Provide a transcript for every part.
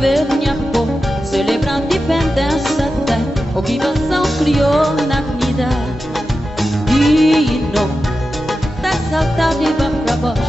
ver minha cor, celebra a independência da ocupação criou na avenida. E não, tá saudade vai pra baixo,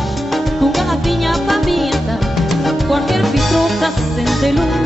com garrafinha mim qualquer vitro tá sendo luz.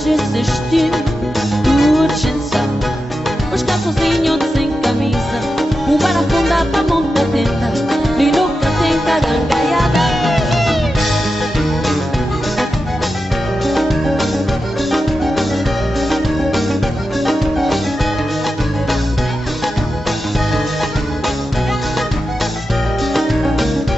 Gatas existir, urgência, os calçozinhos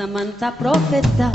Rastamanta profeta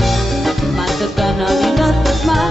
Mata kanalina tasma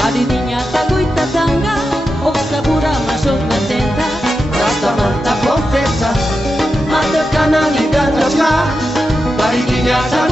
Maridinha taguita tanga O sabura masok na tenda Rastamanta profeta Mata kanalina tasma Maridinha taguita tanga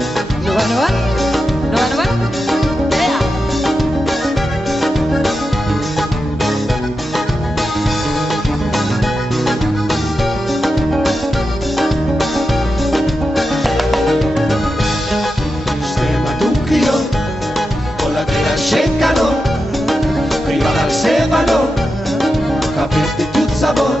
sabor.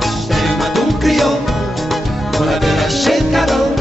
Sistema d'un crió Con la tela scecano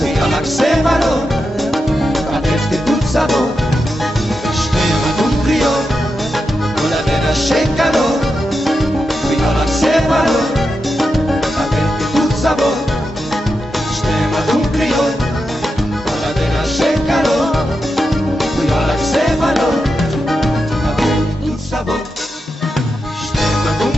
Prima dal sevano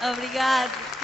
Obrigada.